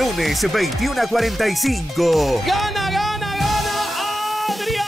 Lunes 21 a 45. ¡Gana, gana, gana Adrián!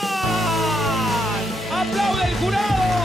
¡Aplaude el jurado!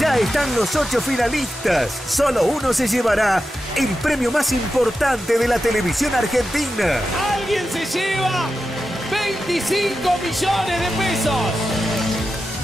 Ya están los ocho finalistas. Solo uno se llevará el premio más importante de la televisión argentina. Alguien se lleva 25 millones de pesos.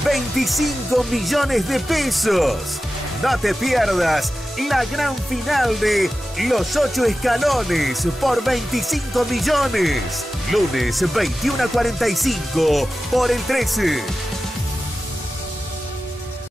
25 millones de pesos. No te pierdas la gran final de Los ocho escalones por 25 millones. Lunes 21 a 45 por el 13.